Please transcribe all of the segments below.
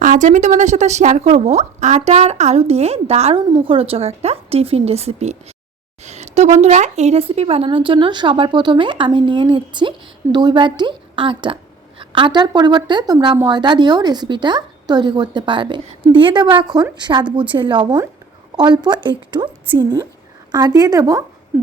আজ আমি তোমাদের সাথে শেয়ার করব আটা আর আলু দিয়ে দারুণ মুখরোচক একটা টিফিন রেসিপি তো বন্ধুরা, এই রেসিপি বানানোর জন্য সবার প্রথমে আমি নিয়ে নিচ্ছি দুই বাটি আটা। আটার পরিবর্তে তোমরা ময়দা দিয়েও রেসিপিটা তৈরি করতে পারবে। দিয়ে দেবো এখন স্বাদ বুঝে লবণ, অল্প একটু চিনি, আর দিয়ে দেবো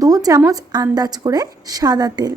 দু চামচ আন্দাজ করে সাদা তেল।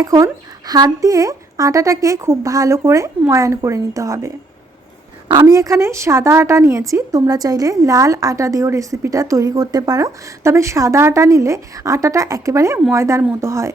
এখন হাত দিয়ে আটাটাকে খুব ভালো করে ময়ান করে নিতে হবে। আমি এখানে সাদা আটা নিয়েছি, তোমরা চাইলে লাল আটা দিয়েও রেসিপিটা তৈরি করতে পারো, তবে সাদা আটা নিলে আটাটা একেবারে ময়দার মতো হয়।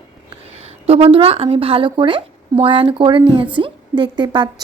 তো বন্ধুরা, আমি ভালো করে ময়ান করে নিয়েছি, দেখতে পাচ্ছ?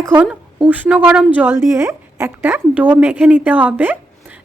এখন উষ্ণ গরম জল দিয়ে একটা ডো মেখে নিতে হবে।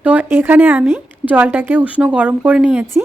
তো এখানে আমি জলটাকে উষ্ণ গরম করে নিয়েছি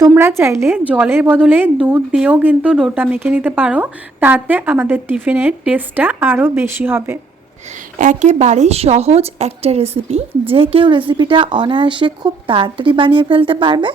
তোমরা চাইলে জলের বদলে দুধ দিয়েও কিন্তু ডোটা মেখে নিতে পারো। তাতে আমাদের টিফিনের টেস্টটা আরও বেশি হবে। একেবারেই সহজ একটা রেসিপি যে কেউ রেসিপিটা অনায়াসে খুব তাড়াতাড়ি বানিয়ে ফেলতে পারবে।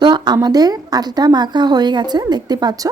তো আমাদের আটাটা মাখা হয়ে গেছে, দেখতে পাচ্ছ?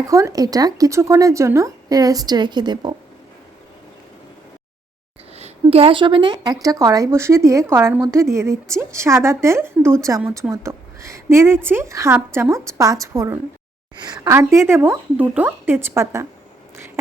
এখন এটা কিছুক্ষণের জন্য রেস্টে রেখে দেবো। গ্যাস ওভেনে একটা কড়াই বসিয়ে দিয়ে কড়ার মধ্যে দিয়ে দিচ্ছি সাদা তেল দু চামচ মতো। দিয়ে দিচ্ছি হাফ চামচ পাঁচ ফোড়ন। আর দিয়ে দেব দুটো তেজপাতা।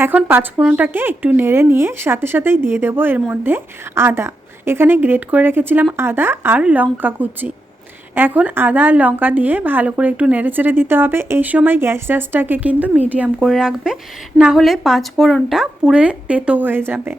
এখন পাঁচ ফোড়নটাকে একটু নেড়ে নিয়ে সাথে সাথেই দিয়ে দেব এর মধ্যে আদা। এখানে গ্রেট করে রেখেছিলাম আদা আর লঙ্কা কুচি। এখন আদা আর লঙ্কা দিয়ে ভালো করে একটু নেড়ে চেড়ে দিতে হবে। এই সময় গ্যাস গ্যাসটাকে কিন্তু মিডিয়াম করে রাখবে। না হলে পাঁচ ফোড়নটা পুড়ে তেতো হয়ে যাবে।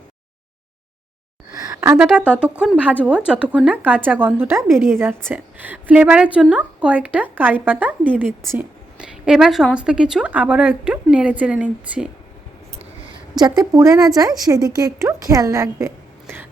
আদাটা ততক্ষণ ভাজবো যতক্ষণ না কাঁচা গন্ধটা বেরিয়ে যাচ্ছে। ফ্লেভারের জন্য কয়েকটা কারি পাতা দিয়ে দিচ্ছি। এবার সমস্ত কিছু আবারও একটু নেড়ে চেড়ে নিচ্ছি। যাতে পুড়ে না যায় সেদিকে একটু খেয়াল রাখবে।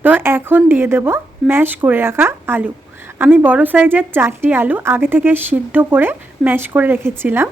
তো এখন দিয়ে দেব ম্যাশ করে রাখা আলু। আমি বড় সাইজের চারটি আলু আগে থেকে সিদ্ধ করে ম্যাশ করে রেখেছিলাম।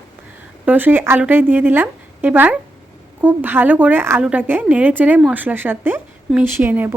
তো সেই আলুটাই দিয়ে দিলাম। এবার খুব ভালো করে আলুটাকে নেড়ে চেড়ে মশলার সাথে মিশিয়ে নেব।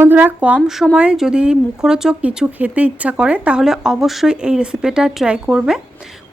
বন্ধুরা, কম সময়ে যদি মুখরোচক কিছু খেতে ইচ্ছা করে, তাহলে অবশ্যই এই রেসিপিটা ট্রাই করবে।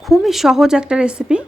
খুবই সহজ একটা রেসিপি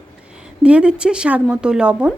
দিয়ে দিচ্ছি স্বাদ মতো লবণ।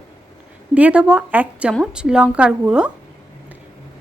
দিয়ে দেবো এক চামচ লঙ্কার গুঁড়ো।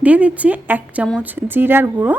দিয়ে দিচ্ছি এক চামচ জিরার গুঁড়ো।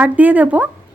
আর দিয়ে দেব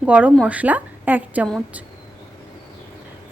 গরম মশলা এক চামচ।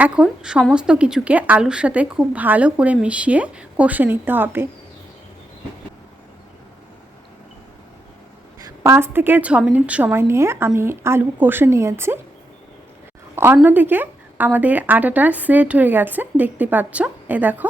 এখন সমস্ত কিছুকে আলুর সাথে খুব ভালো করে মিশিয়ে কষে নিতে হবে। পাঁচ থেকে ছ মিনিট সময় নিয়ে আমি আলু কষে নিয়েছি। অন্যদিকে আমাদের আটাটা সেট হয়ে গেছে, দেখতে পাচ্ছ? এ দেখো।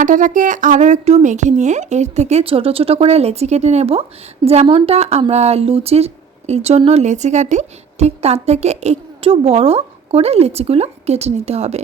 আটাটাকে আরও একটু মেখে নিয়ে এর থেকে ছোট ছোট করে লেচি কেটে নেব। যেমনটা আমরা লুচির জন্য লেচি কাটি, ঠিক তার থেকে একটু বড় করে লেচিগুলো কেটে নিতে হবে।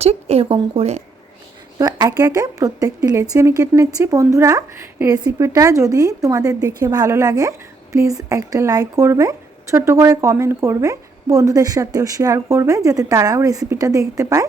ঠিক এরকম করে। তো একে একে প্রত্যেকটি লেচি আমি কেটে নিচ্ছি। বন্ধুরা রেসিপিটা যদি তোমাদের দেখে ভালো লাগে প্লিজ একটা লাইক করবে, ছোট্ট করে কমেন্ট করবে, বন্ধুদের সাথেও শেয়ার করবে, যাতে তারাও রেসিপিটা দেখতে পায়।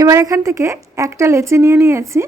এবার এখান থেকে একটা লেচি নিয়ে নিয়েছি।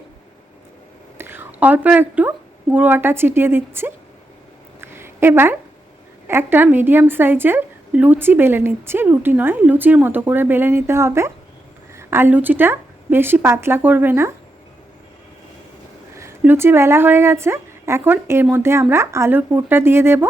অল্প একটু গুঁড়ো আটা ছিটিয়ে দিচ্ছি। এবার একটা মিডিয়াম সাইজের লুচি বেলে নিচ্ছি। রুটি নয়, লুচির মতো করে বেলে নিতে হবে। আর লুচিটা বেশি পাতলা করবে না। লুচি বেলা হয়ে গেছে, এখন এর মধ্যে আমরা আলুর পুরটা দিয়ে দেব।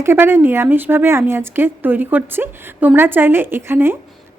একেবারে নিরামিষভাবে আমি আজকে তৈরি করছি। তোমরা চাইলে এখানে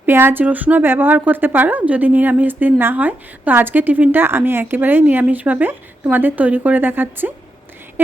পেঁয়াজ রসুনও ব্যবহার করতে পারো, যদি নিরামিষ দিন না হয়। তো আজকে টিফিনটা আমি একেবারেই নিরামিষভাবে তোমাদের তৈরি করে দেখাচ্ছি।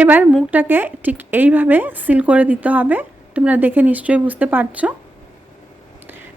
এবার মুখটাকে ঠিক এইভাবে সিল করে দিতে হবে। তোমরা দেখে নিশ্চয়ই বুঝতে পারছ।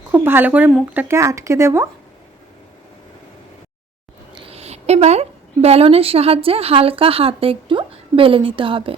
খুব ভালো করে মুখটাকে আটকে দেব। এবার বেলনের সাহায্যে হালকা হাতে একটু বেলে নিতে হবে।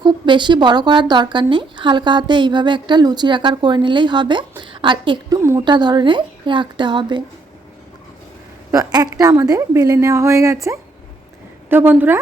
খুব বেশি বড় করার দরকার নেই, হালকা হাতে এইভাবে একটা লুচির আকার করে নিলেই হবে আর একটু মোটা ধরনের রাখতে হবে। তো একটা আমাদের বেলে নেওয়া হয়ে গেছে। তো বন্ধুরা,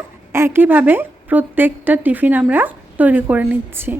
একইভাবে প্রত্যেকটা টিফিন আমরা তৈরি করে নিচ্ছি।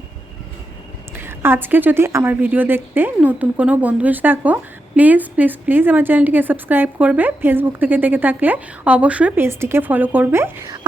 আজকে যদি আমার ভিডিও দেখতে নতুন কোনো বন্ধু এসে থাকো প্লিজ প্লিজ প্লিজ আমার চ্যানেলটিকে সাবস্ক্রাইব করবে। ফেসবুক থেকে দেখে থাকলে অবশ্যই পেজটিকে ফলো করবে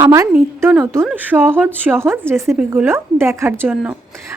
আমার নিত্য নতুন সহজ সহজ রেসিপিগুলো দেখার জন্য।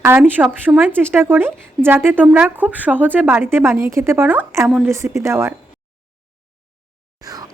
আর আমি সব সময় চেষ্টা করি যাতে তোমরা খুব সহজে বাড়িতে বানিয়ে খেতে পারো এমন রেসিপি দেওয়ার।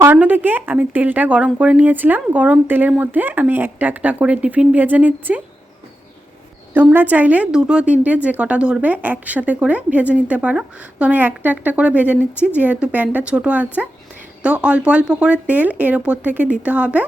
অন্যদিকে আমি তেলটা গরম করে নিয়েছিলাম। গরম তেলের মধ্যে আমি একটা একটা করে টিফিন ভেজে নিচ্ছি। তোমরা চাইলে দুটো তিনটে যে কটা ধরবে একসাথে করে ভেজে নিতে পারো। তো আমি একটা একটা করে ভেজে নিচ্ছি, যেহেতু প্যানটা ছোট আছে। তো অল্প অল্প করে তেল এর ওপর থেকে দিতে হবে।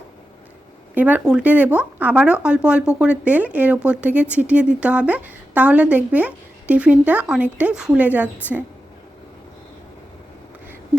এবার উল্টে দেব, আবারও অল্প অল্প করে তেল এর ওপর থেকে ছিটিয়ে দিতে হবে। তাহলে দেখবে টিফিনটা অনেকটাই ফুলে যাচ্ছে।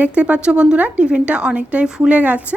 দেখতে পাচ্ছ বন্ধুরা, টিফিনটা অনেকটাই ফুলে গেছে।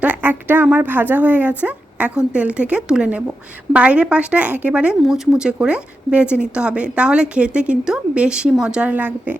তো একটা আমার ভাজা হয়ে গেছে। এখন তেল থেকে তুলে নেব। বাইরে পাশটা একেবারে মুচমুচে করে বেজে নিতে হবে। তাহলে খেতে কিন্তু বেশি মজার লাগবে।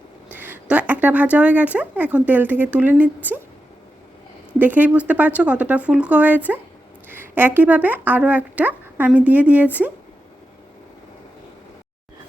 তো একটা ভাজা হয়ে গেছে, এখন তেল থেকে তুলে নিচ্ছি। দেখেই বুঝতে পারছ কতটা ফুলকো হয়েছে। একইভাবে আরও একটা আমি দিয়ে দিয়েছি।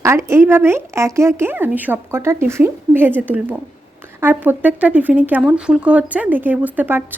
আর এইভাবেই একে একে আমি সবকটা টিফিন ভেজে তুলব। আর প্রত্যেকটা টিফিনই কেমন ফুলকো হচ্ছে দেখেই বুঝতে পারছ।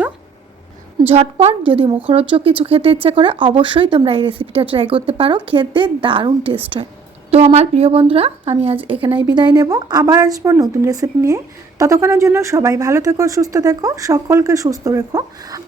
ঝটপট, যদি মুখরোচক কিছু খেতে ইচ্ছে করে, অবশ্যই তোমরা এই রেসিপিটা ট্রাই করতে পারো। খেতে দারুণ টেস্ট হয়। তো আমার প্রিয় বন্ধুরা, আমি আজ এখানেই বিদায় নেব। আবার আসব নতুন রেসিপি নিয়ে। ততক্ষণের জন্য সবাই ভালো থেকো, সুস্থ থেকো, সকলকে সুস্থ রেখো।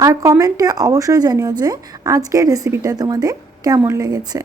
আর কমেন্টে অবশ্যই জানিও যে আজকের রেসিপিটা তোমাদের কেমন লেগেছে।